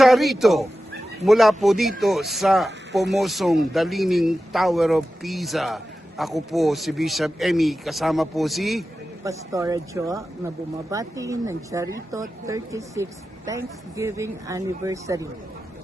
Charito mula po dito sa Pomosong Dalining Tower of Pisa. Ako po si Bishop Emmy, kasama po si Pastora Jo na bumabati ng Charito 36 Thanksgiving Anniversary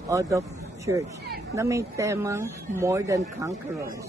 of the Church na may temang More Than Conquerors.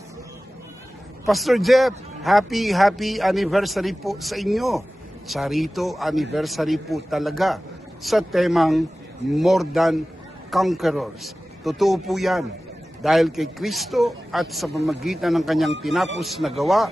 Pastor Jeff. Happy, happy anniversary po sa inyo. Charito anniversary po talaga sa temang More Than Conquerors. Totoo po yan. Dahil kay Kristo at sa pamagitan ng kanyang tinapos na gawa,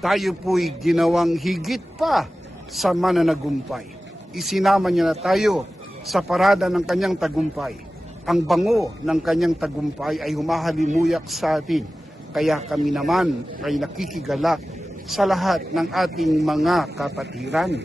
tayo po'y ginawang higit pa sa mananagumpay. Isinama niya na tayo sa parada ng kanyang tagumpay. Ang bango ng kanyang tagumpay ay humahalimuyak sa atin. Kaya kami naman ay nakikigalak sa lahat ng ating mga kapatiran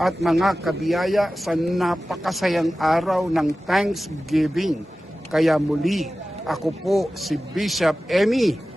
at mga kabiyaya sa napakasayang araw ng Thanksgiving. Kaya muli, ako po si Bishop Emmy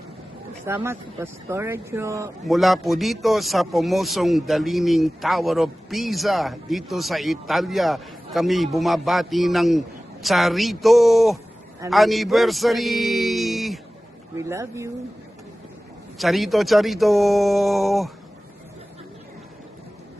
Kasama si Pastora Jo mula po dito sa Pomosong Dalining Tower of Pisa dito sa Italia. Kami bumabati ng Charito Anniversary! We love you. Charito, Charito!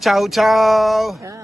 Ciao, ciao! Ciao.